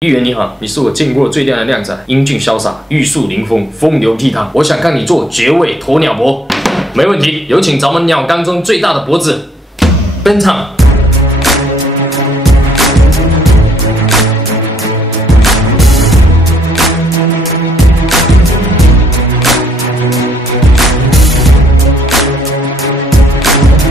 议员你好，你是我见过最靓的靓仔，英俊潇洒，玉树临风，风流倜傥。我想看你做绝味鸵鸟脖，没问题。有请咱们鸟缸中最大的脖子登场。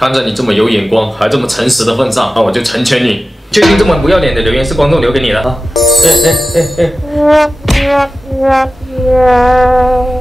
看在你这么有眼光，还这么诚实的份上，那我就成全你。确定这么不要脸的留言是观众留给你的啊？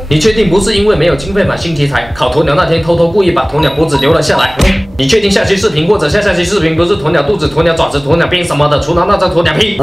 你确定不是因为没有经费买新题材，烤鸵鸟那天偷偷故意把鸵鸟脖子留了下来？你确定下期视频或者下下期视频不是鸵鸟肚子、鸵鸟爪子、鸵鸟鞭什么的，除了那张鸵鸟屁？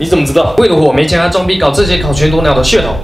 你怎么知道？为了我没钱还装逼搞这些烤全鸵鸟的噱头？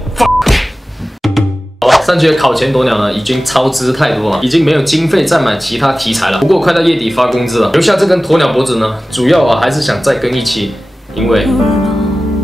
上期考前鸵鸟呢，已经超支太多了，已经没有经费再买其他题材了。不过快到月底发工资了，留下这根鸵鸟脖子呢，主要啊还是想再更一期，因为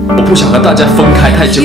我不想和大家分开太久。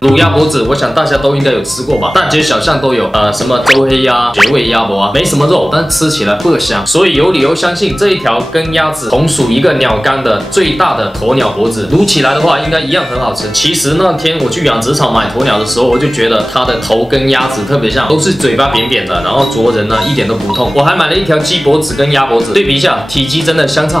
卤鸭脖子，我想大家都应该有吃过吧，大街小巷都有。呃，什么周黑鸭、绝味鸭脖啊，没什么肉，但吃起来倍香，所以有理由相信这一条跟鸭子同属一个鸟纲的最大的鸵鸟脖子，卤起来的话应该一样很好吃。其实那天我去养殖场买鸵鸟的时候，我就觉得它的头跟鸭子特别像，都是嘴巴扁扁的，然后啄人呢一点都不痛。我还买了一条鸡脖子跟鸭脖子，对比一下，体积真的相差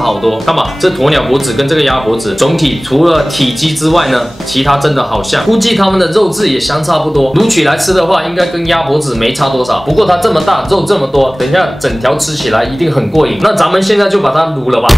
好多。看吧，这鸵鸟脖子跟这个鸭脖子，总体除了体积之外呢，其他真的好像，估计它。它们的肉质也相差不多，卤起来吃的话，应该跟鸭脖子没差多少。不过它这么大，肉这么多，等一下整条吃起来一定很过瘾。那咱们现在就把它卤了吧。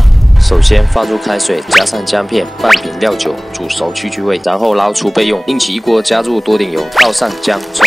首先放入开水，加上姜片、半瓶料酒，煮熟去去味，然后捞出备用。另起一锅，加入多点油，倒上姜、葱、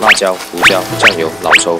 辣椒、胡椒、酱油、老抽，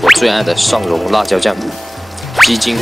我最爱的蒜蓉辣椒酱，鸡精。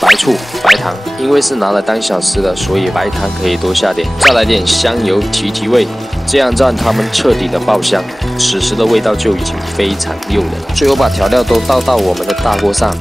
白醋、白糖，因为是拿来当小吃的，所以白糖可以多下点。再来点香油提提味，这样让他们彻底的爆香。此时的味道就已经非常诱人了。最后把调料都倒到我们的大锅上，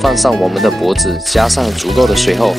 放上我们的脖子，加上足够的水后，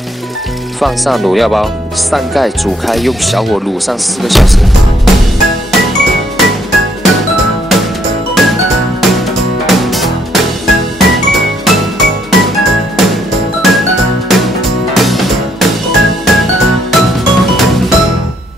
放上卤料包，上盖煮开，用小火卤上四个小时。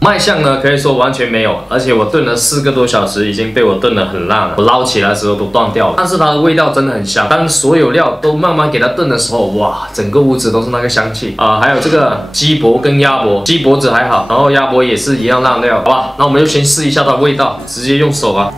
卖相呢，可以说完全没有，而且我炖了四个多小时，已经被我炖得很烂了，我捞起来的时候都断掉了。但是它的味道真的很香，当所有料都慢慢给它炖的时候，哇，整个屋子都是那个香气啊！还有这个鸡脖跟鸭脖，鸡脖子还好，然后鸭脖也是一样烂料，好吧？那我们就先试一下它味道，直接用手啊，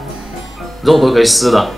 肉都可以撕了。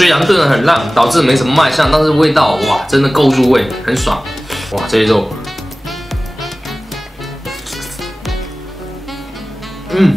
虽然炖的很烂，导致没什么卖相，但是味道哇，真的够入味，很爽。哇，这些肉，嗯，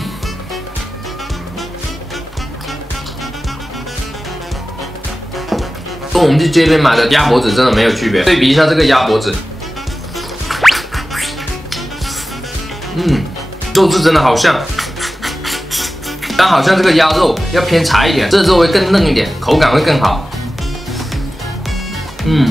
跟我们去街边买的鸭脖子真的没有区别。对比一下这个鸭脖子，嗯，肉质真的好像。但好像这个鸭肉要偏柴一点，这肉会更嫩一点，口感会更好。嗯，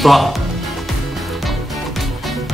爽。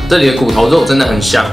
这里的骨头肉真的很香。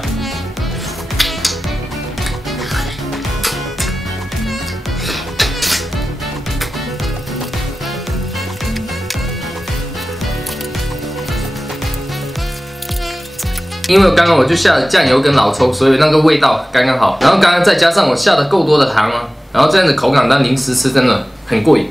因为刚刚我就下了酱油跟老抽，所以那个味道刚刚好。然后刚刚再加上我下的够多的糖啊，然后这样子口感当零食吃真的很过瘾。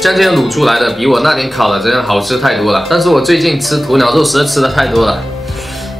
像这样卤出来的，比我那天烤的真的好吃太多了。但是我最近吃鸵鸟肉实在吃的太多了，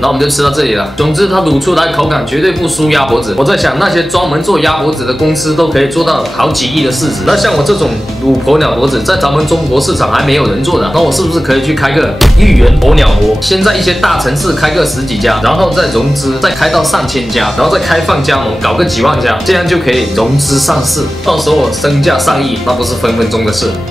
那我们就吃到这里了。总之，它卤出来口感绝对不输鸭脖子。我在想，那些专门做鸭脖子的公司都可以做到好几亿的市值。那像我这种卤鸵鸟脖子，在咱们中国市场还没有人做的，那我是不是可以去开个豫园鸵鸟窝？先在一些大城市开个十几家，然后再融资，再开到上千家，然后再开放加盟，搞个几万家，这样就可以融资上市。到时候我身价上亿，那不是分分钟的事。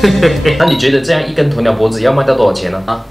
那你觉得这样一根鸵鸟脖子要卖到多少钱呢？啊？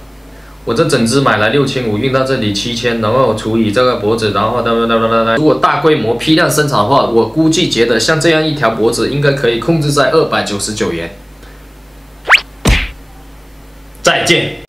我这整只买来六千五，运到这里七千，然后除以这个脖子，然后哒哒哒哒哒。如果大规模批量生产的话，我估计觉得像这样一条脖子应该可以控制在二百九十九元。再见。